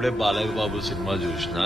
ఇప్పుడే బాలయ్య బాబు సినిమా చూసిన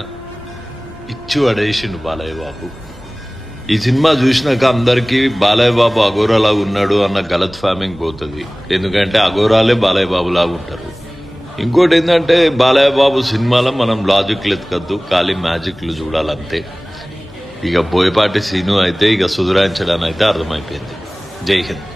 ఇచ్చి పడేసిండు బాలయ్య బాబు ఈ సినిమా చూసినాక అందరికీ బాలయ్య బాబు అఘోరాలా ఉన్నాడు అన్న గలత్ ఫామింగ్ పోతుంది. ఎందుకంటే అఘోరాలే బాలయ్య బాబు లాగా ఉంటారు. ఇంకోటి ఏంటంటే బాలయ్య బాబు సినిమాలో మనం లాజిక్లు ఎత్తుకద్దు ఖాళీ మ్యాజిక్లు చూడాలంతే. ఇక బోయపాటి సీను అయితే ఇక సుధురాయించడానికి అయితే అర్థమైపోయింది. జై హింద్.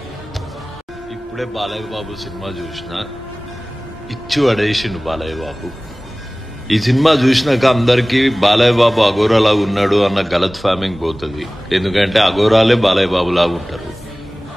ఇప్పుడే బాలయ్య బాబు సినిమా చూసిన ఇచ్చి పడేసిండు బాలయ్య బాబు ఈ సినిమా చూసినాక అందరికి బాలయ్య బాబు అఘోరాలా ఉన్నాడు అన్న గలత్ ఫామింగ్ పోతుంది. ఎందుకంటే అఘోరాలే బాలయ్య బాబు లాగా ఉంటారు.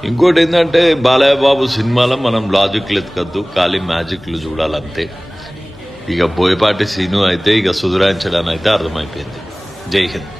ఇంకోటి ఏంటంటే బాలయ్య బాబు సినిమాలో మనం లాజిక్లు ఎత్తుకద్దు ఖాళీ మ్యాజిక్లు చూడాలంతే. ఇక బోయపాటి సీను అయితే ఇక సుధురాయించడానికి అయితే అర్థమైపోయింది. జై హింద్.